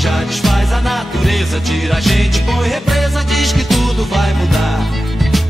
desfaz a natureza, tira a gente, põe represa, diz que tudo vai mudar.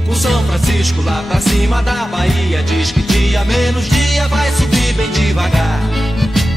O São Francisco lá pra cima da Bahia diz que dia menos dia vai subir bem devagar.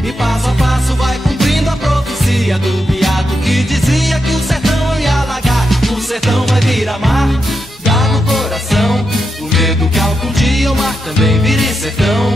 E passo a passo vai cumprindo a profecia do beato que dizia que o sertão ia alagar. O sertão vai virar mar, dá no coração. O medo que algum dia o mar também vire sertão.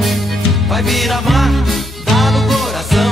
Vai virar mar, dá no coração.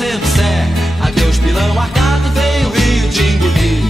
Sendo sé. Adeus pilão arcado, vem o rio te engolir.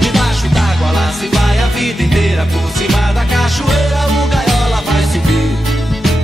Debaixo d'água lá se vai a vida inteira. Por cima da cachoeira o gaiola vai subir.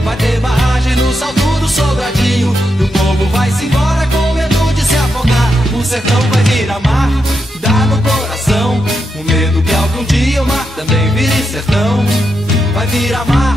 Vai ter barragem no salto do sobradinho. E o povo vai se embora com medo de se afogar. O sertão vai virar mar, dá no coração. O medo que algum dia o mar também vire sertão. Vai virar mar,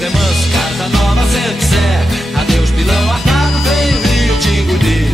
Remanso, casa nova sempre sé Adeus pilão arcado, vem o rio engolir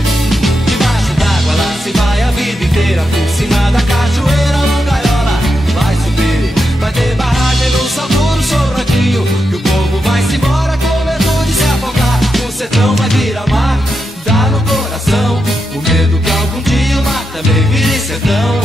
Debaixo d'água lá se vai a vida inteira. Por cima da cachoeira o gaiola vai subir. Vai ter barragem no salto do sobradinho E o povo vai se embora com medo de se afogar. O sertão vai virar mar, dá no coração. O medo que algum dia o mar também vire sertão.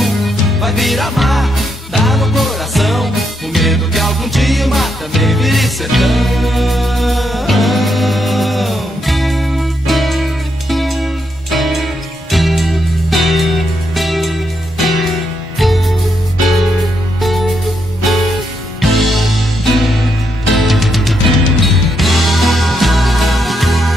Vai virar mar, dá no coração medo que algum dia o mar vire sertão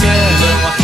said.